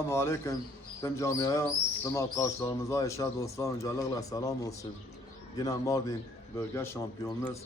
Selamun Aleyküm. Tüm camiaya, tüm arkadaşlarımıza, eşe dostlar öncelikle selam olsun. Yine Mardin bölge şampiyonumuz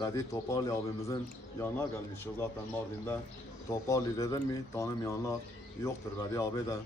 Dedi Toparlı abimizin yanına gelmişiz zaten Mardin'de. Toparlı dedin mi tanımayanlar yoktur Dedi abi de.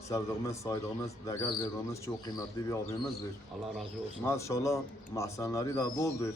Sevdiğimiz, saydığımız, değer verdiğimiz çok kıymetli bir abimizdir. Allah razı olsun. Maşallah mahzenleri de boldur.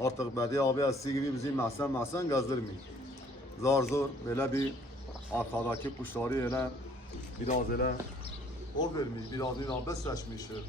Artık Bedi abi eski gibi bizi mahzen mahzen gezdirmiyor. Zor zor böyle bir arkadaki kuşları öyle biraz öyle o vermiş, biraz yine besleşmiştir.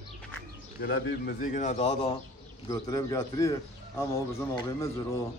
Böyle bir müziği yine daha da götürüp getiriyor. Ama o bizim abimizdir o.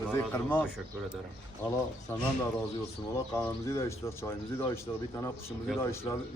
Bizi kırmaz. Teşekkür ederim. Allah senden de razı olsun. Allah kahvemizi de içtik, çayımızı da içtik, bir tane kuşumuzu da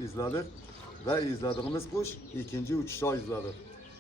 izledik. Ve izlediğimiz kuş ikinci uçuşta izledik.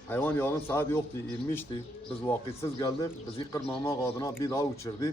Hayvan yarım saat yoktu, inmişti. Biz vakitsiz geldik, bizi kırmamak adına bir daha uçurdu.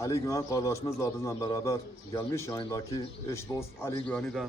Ali Güven kardeşimizle bizimle beraber gelmiş yayındaki eş dost Ali Güven'i de.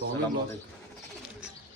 Selamünaleyküm.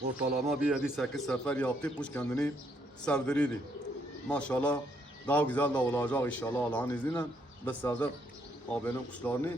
Ortalama bir 7-8 sefer yaptı, kuş kendini sevdirirdi. Maşallah daha güzel de olacak inşallah Allah'ın izniyle. Biz sevdik abinin kuşlarını.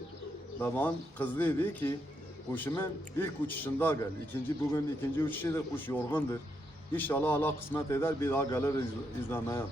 Kızdı dedi ki kuşumun ilk uçuşunda gel. İkinci bugün ikinci uçuşudur, kuş yorgundur. İnşallah Allah kısmet eder bir daha gelir iz- izlemeye.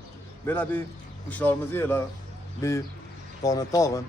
Böyle bir kuşlarımızı öyle bir tanıtalım.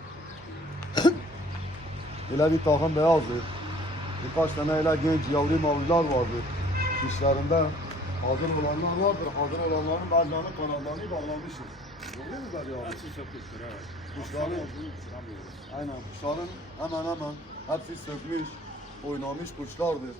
Öyle bir takım beyazdır. Birkaç tane öyle genç yavru mavrular vardır. İşlerinde hazır olanlar vardır. Hazır olanların bazılarını kanallarını bağlamışız. Doğru mu Zari abi? Hepsi çok şükür evet. Kuşların, aynen kuşların hemen hemen hepsi sökmüş, oynamış kuşlardır.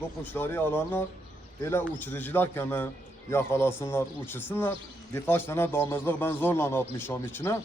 Bu kuşları alanlar hele uçurucularken de yakalasınlar, uçursunlar. Birkaç tane damızlık ben zorla atmışım içine.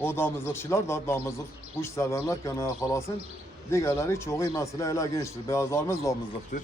O damızlıkçılar da damızlık kuş sevenlerken yakalasın. Diğerleri çoğu mesela hele gençtir. Beyazlarımız damızlıktır.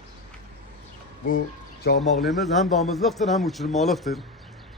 Bu çağmaklımız hem damızlıktır hem uçurmalıktır.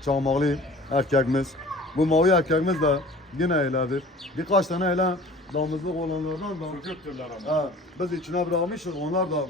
Çağmaklı erkekimiz. Bu mavi erkekimiz de yine öyledir. Birkaç tane öyle damızlık olanlardan da Çocukturlar ama. He, biz içine bırakmışız. Onlar da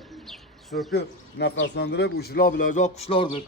söküp nefeslendirip uçurabilecek kuşlardır.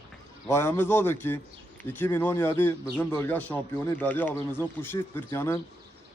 Gayemiz odur ki 2017 bizim bölge şampiyonu Bedi abimizin kuşu Türkiye'nin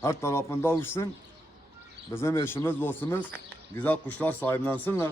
her tarafında uçsun. Bizim eşimiz, dostumuz güzel kuşlar sahiplensinler.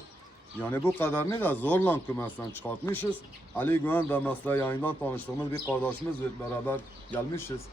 Yani bu kadarını da zorla kümesten çıkartmışız. Ali Güven de mesela yayından tanıştığımız bir kardeşimizle beraber gelmişiz.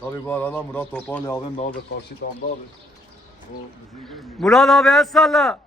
Tabi bu arada Murat Topal abim daha da karşı bizi görmüyor. Murat abi el salla.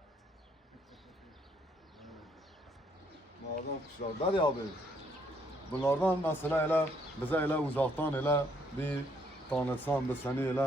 Muazzam kuşlar. Bari abi. Bunlardan mesela hele bize hele uzaktan hele bir tanıtsan biz seni hele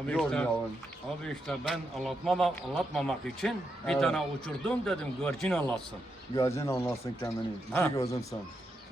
Abi işte, yavrum. abi işte ben anlatmamak, anlatmamak için bir Evet. tane uçurdum dedim güvercin anlatsın. Güvercin anlatsın kendini. Ha. İki gözüm sen.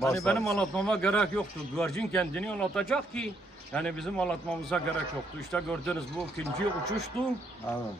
Hani benim anlatmama gerek yoktu. Güvercin kendini anlatacak ki yani bizim anlatmamıza gerek yoktu. İşte gördünüz bu ikinci uçuştu. Evet.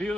Bir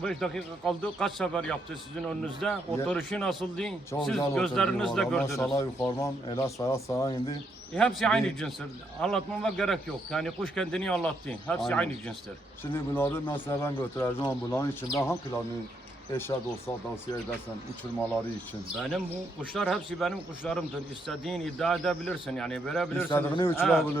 40-45 dakika kaldı. Kaç sefer yaptı sizin önünüzde? Oturuşu nasıldı? Çok Siz güzel gözlerinizle oturdu. gördünüz. Maşallah yukarıdan ele saya saya indi. E, Hepsi aynı cinstir. Anlatmama gerek yok. Yani kuş kendini anlattı. Hepsi Aynen. aynı cinstir. Şimdi bunları mesela ben götüreceğim bunların içinde hangilerini eşe dosta tavsiye edersen uçurmaları için. Benim bu kuşlar hepsi benim kuşlarımdır. İstediğini iddia edebilirsin yani verebilirsin. İstediğini uçurabilir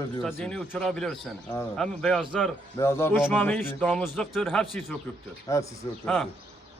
Evet, diyorsun. İstediğini uçurabilirsin. Evet. Hem beyazlar Beyazlar uçmamış, damızlıktır. damızlıktır. Hepsi söküktür. Hepsi söküldü. Ha.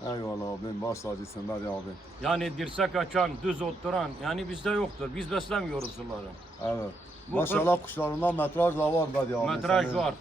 Eyvallah abim baş tacısın Bari abi. Yani dirsek açan, düz oturan yani bizde yoktur. Biz beslemiyoruz bunları. Evet. Bu Maşallah kuşlarından metraj da var Bari abi. Metraj senin. var.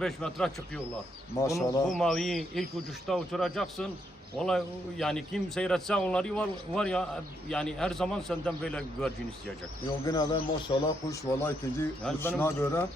40-45 metre çıkıyorlar. Maşallah. Bunu, bu maviyi ilk uçuşta uçuracaksın. Vallahi yani kim seyretse onları var, var ya yani her zaman senden böyle güvercin isteyecek. Yok yine de maşallah kuş valla ikinci Yani uçuşuna benim- göre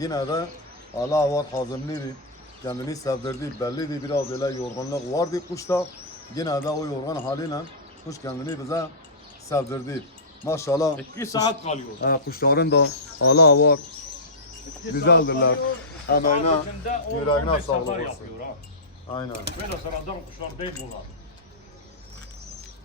yine de Allah var hazımlıydı. Kendini sevdirdi belliydi biraz öyle yorgunluk vardı kuşta. Yine de o yorgun haliyle kuş kendini bize sevdirdi. Maşallah. 2 saat kalıyor. Ha, kuşların da Allah var. İki Güzeldirler. on- yüreğine 15 sağlık olsun. yapıyor ha. Aynen. Böyle sıradan kuşlar değil bunlar.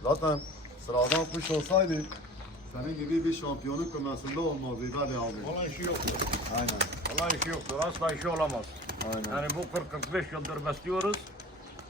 Zaten sıradan kuş olsaydı senin gibi bir şampiyonun kümesinde olmazdı hadi abi. Olan işi yoktur. Aynen. Olan işi yoktur. Asla işi olamaz. Aynen. Yani bu 40-45 yıldır besliyoruz.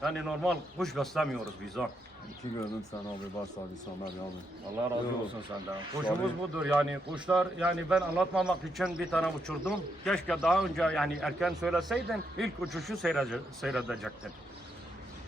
Yani normal kuş beslemiyoruz biz ha. İki gözüm sen abi baş tacı Samer abi. Allah razı Yok. olsun senden. Kuşumuz Tabii. budur yani kuşlar yani ben anlatmamak için bir tane uçurdum. Keşke daha önce yani erken söyleseydin ilk uçuşu seyrede- seyredecektin.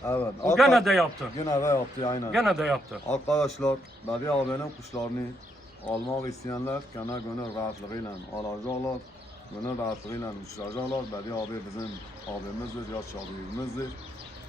Evet. O gene de yaptı. Gene de yaptı aynen. Gene de yaptı. Arkadaşlar Bedi abinin kuşlarını almak isteyenler gene gönül rahatlığıyla alacaklar. Gönül rahatlığıyla uçuracaklar. Bedi abi bizim abimizdir, yaş abimizdir.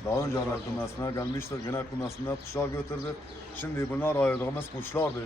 Daha önce de kümesine gelmiştik. Yine kümesine kuşlar götürdük. Şimdi bunlar ayırdığımız kuşlardır.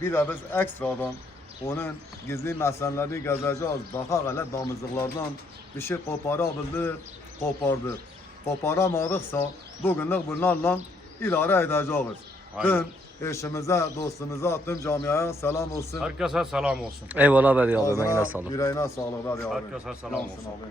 Bir de biz ekstradan onun gizli meselelerini gezeceğiz. Daha hele damızlıklardan bir şey koparabildik, kopardık. Koparamadıksa bugünlük bunlarla idare edeceğiz. Aynen. Tüm eşimize, dostumuza, tüm camiaya selam olsun. Herkese selam olsun. Eyvallah Bedi abi. Ağzına. Yüreğine sağlık. Hadi abi. Herkese selam olsun. abim.